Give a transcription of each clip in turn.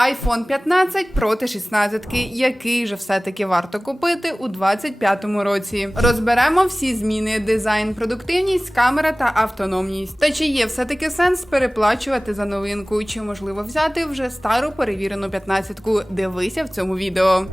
iPhone 15 проти 16, який же все-таки варто купити у 25-му році. Розберемо всі зміни: дизайн, продуктивність, камера та автономність. Та чи є все-таки сенс переплачувати за новинку, чи можливо взяти вже стару перевірену 15-ку? Дивися в цьому відео.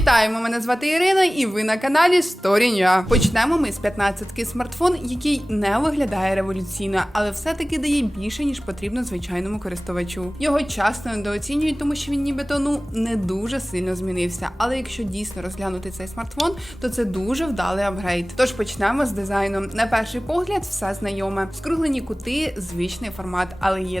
Вітаємо! Мене звати Ірина, і ви на каналі New. Почнемо ми з 15-ки смартфон, який не виглядає революційно, але все-таки дає більше ніж потрібно звичайному користувачу. Його часто недооцінюють, тому що він нібито ну не дуже сильно змінився. Але якщо дійсно розглянути цей смартфон, то це дуже вдалий апгрейд. Тож почнемо з дизайну. На перший погляд, все знайоме. Скруглені кути, звичний формат, але є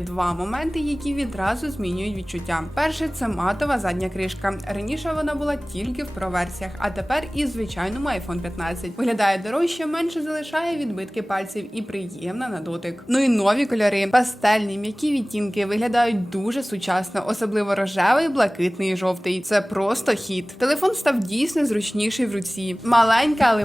два моменти, які відразу змінюють відчуття. Перше це матова задня кришка. Раніше вона була тільки в Pro-версіях, а тепер і в звичайному iPhone 15. Виглядає дорожче, менше залишає відбитки пальців і приємна на дотик. Ну і нові кольори, пастельні, м'які відтінки виглядають дуже сучасно, особливо рожевий, блакитний і жовтий. Це просто хіт. Телефон став дійсно зручніший в руці. Маленька, але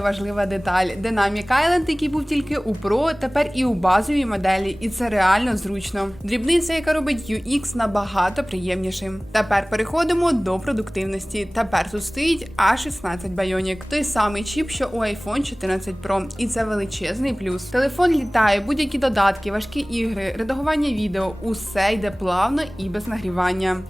важлива деталь. Dynamic Island, який був тільки у Pro, тепер і у базовій моделі, і це реально зручно. Дрібниця, яка робить UX набагато приємнішим. Тепер переходимо до продуктивності. Тепер тут стоїть A16 Bionic, той самий чіп, що у iPhone 14 Pro, і це величезний плюс. Телефон літає, будь-які додатки, важкі ігри, редагування відео, усе йде плавно і без нагрівання.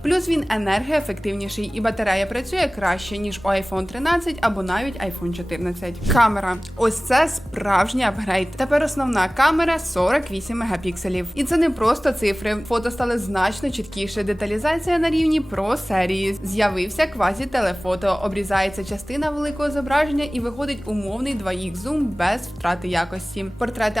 Плюс він енергоефективніший і батарея працює краще ніж у iPhone 13 або навіть iPhone 14. Камера, ось це справжній апгрейд. Тепер основна камера 48 мегапікселів. І це не просто цифри. Фото стали значно чіткіше. Деталізація на рівні Pro серії. З'явився квазі телефото, обрізається частина великого зображення і виходить умовний 2х зум без втрати якості. Портрети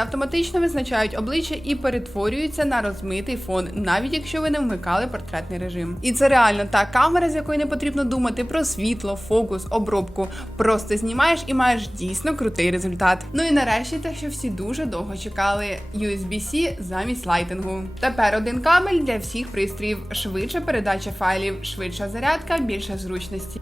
автоматично визначають обличчя і перетворюються на розмитий фон, навіть якщо ви не вмикали портретний режим. І це реально та камера, з якої не потрібно думати про світло, фокус, обробку. Просто знімаєш і маєш дійсно крутий результат. Ну і нарешті те, що всі дуже довго чекали: USB-C замість лайтингу. Тепер один кабель для всіх пристроїв, швидша передача файлів, швидша зарядка, більше зручності.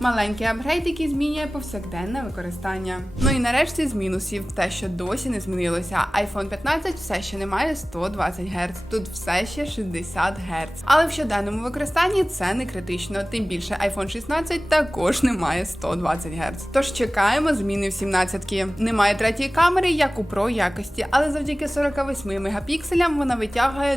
Маленький апгрейд, який змінює повсякденне використання. Ну і нарешті з мінусів, те, що досі не змінилося. iPhone 15 все ще не має 120 Гц, тут все ще 60 Гц. Але в щоденному використанні це не критично. Тим більше iPhone 16 також не має 120 Гц. Тож чекаємо зміни в 17-ки. Немає третьої камери, як у Pro якості, але завдяки 48 мегапікселям вона витягує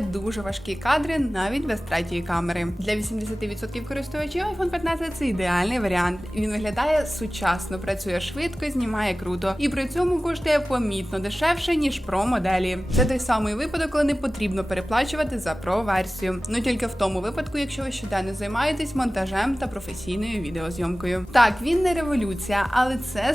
дуже важкі кадри навіть без третьої камери. Для 80% користувачів iPhone 15 це ідеальний варіант. Він виглядає сучасно, працює швидко, знімає круто, і при цьому коштує помітно дешевше ніж Pro моделі. Це той самий випадок, коли не потрібно переплачувати за Pro версію. Ну тільки в тому випадку, якщо ви щоденно займаєтесь монтажем та професійною відеозйомкою. Так, він не революція, але це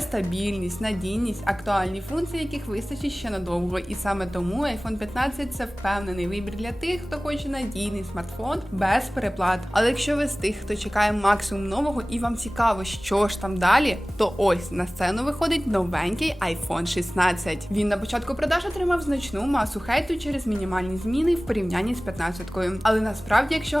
стабільність, надійність, актуальні функції, яких вистачить ще надовго. І саме тому iPhone 15 це впевнений вибір для тих, хто хоче надійний смартфон без переплат. Але якщо ви з тих, хто чекає максимум нового і вам цікаво, що ж там далі, то ось на сцену виходить новенький iPhone 16. Він на початку продаж отримав значну масу хейту через мінімальні зміни в порівнянні з 15-кою. Але насправді, якщо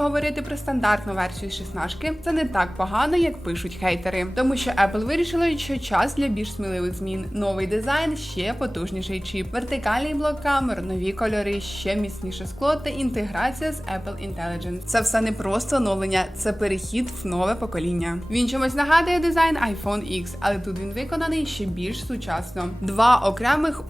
говорити про стандартну версію 16, це не так погано, як пишуть хейтери, тому що Apple вирішила, що час для більш сміливих змін. Новий дизайн, ще потужніший чіп, вертикальний блок камер, нові кольори, ще міцніше скло та інтеграція з Apple Intelligence. Це все не просто оновлення, це перехід в нове покоління. Він чомусь нагадує дизайн iPhone X, але тут він виконаний ще більш сучасно. Два окремих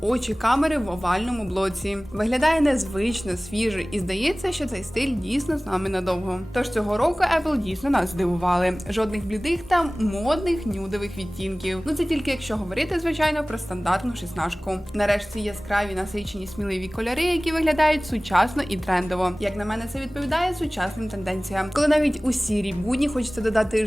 очі камери в овальному блоці. Виглядає незвично, свіже, і здається, що цей стиль дійсно з нами надовго. Тож цього року Apple дійсно нас здивували. Жодних блідих та модних нюдових відтінків. Ну це тільки якщо говорити, звичайно, про стандартну шістнашку. Нарешті яскраві насичені сміливі кольори, які виглядають сучасно і трендово. Як на мене, це відповідає сучасним тенденціям, коли навіть у сірій будні хочеться додати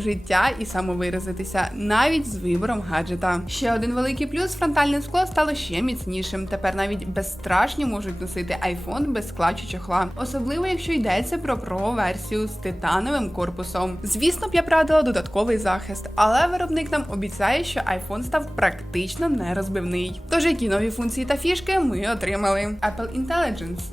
життя і самовиразитися, навіть з вибором гаджета. Ще один великий плюс фронтальне скло стало ще міцнішим. Тепер навіть безстрашні можуть носити iPhone без скла чи чохла, особливо якщо йдеться про Pro версію з титановим корпусом. Звісно б я порадила додатковий захист, але виробник нам обіцяє, що iPhone став практично нерозбивний. Тож які нові функції та фішки ми отримали? Apple Intelligence.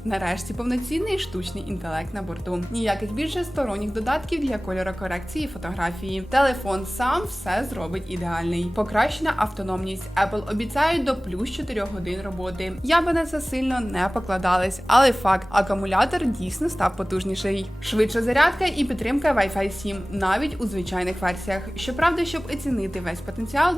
Нарешті повноцінний штучний інтелект на борту. Ніяких більше сторонніх додатків для кольорокорекції фотографії. Телефон сам нам все зробить ідеальний. Покращена автономність. Apple обіцяють до плюс 4 годин роботи. Я би на це сильно не покладалась, але факт, акумулятор дійсно став потужніший. Швидша зарядка і підтримка Wi-Fi 7 навіть у звичайних версіях. Щоправда, щоб оцінити весь потенціал,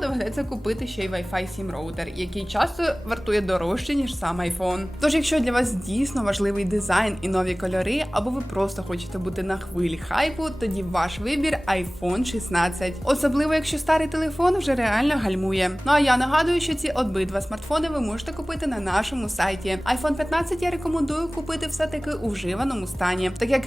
доведеться купити ще й Wi-Fi 7 роутер, який часто вартує дорожче ніж сам iPhone. Тож, якщо для вас дійсно важливий дизайн і нові кольори, або ви просто хочете бути на хвилі хайпу, тоді ваш вибір iPhone 16. Особливо, якщо старий телефон вже реально гальмує. Ну а я нагадую, що ці обидва смартфони ви можете купити на нашому сайті. iPhone 15 я рекомендую купити все-таки у вживаному стані, так як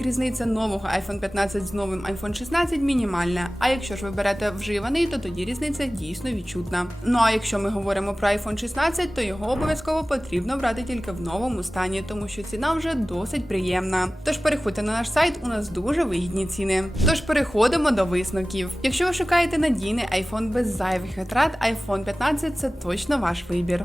різниця нового iPhone 15 з новим iPhone 16 мінімальна. А якщо ж ви берете вживаний, то тоді різниця дійсно відчутна. Ну а якщо ми говоримо про iPhone 16, то його обов'язково потрібно брати тільки в новому стані, тому що ціна вже досить приємна. Тож переходьте на наш сайт, у нас дуже вигідні ціни. Тож переходимо до висновків. Якщо ви шукаєте надійний iPhone без зайвих витрат, iPhone 15 це точно ваш вибір.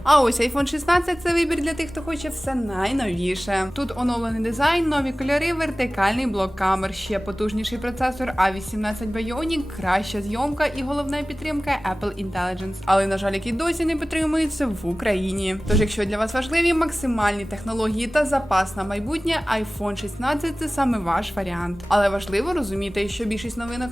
А ось iPhone 16 це вибір для тих, хто хоче все найновіше. Тут оновлений дизайн, нові кольори, вертикальний блок камер, ще потужніший процесор A18 Bionic, краща зйомка і головна підтримка Apple Intelligence. Але на жаль, який досі не підтримується в Україні. Тож, якщо для вас важливі максимальні технології та запас на майбутнє, iPhone 16 це саме ваш варіант. Але важливо розуміти, що більшість новинок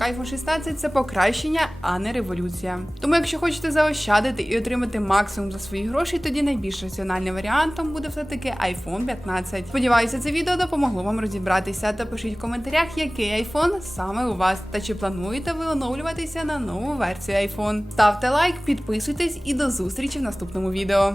iPhone 16 це покращення, а не революція. Тому, якщо хочете заощадити і отримати максимум за свої гроші, тоді найбільш раціональним варіантом буде все таки iPhone 15. Сподіваюся, це відео допомогло вам розібратися. Та пишіть в коментарях, який iPhone саме у вас, та чи плануєте ви оновлюватися на нову версію iPhone. Ставте лайк, підписуйтесь і до зустрічі в наступному відео.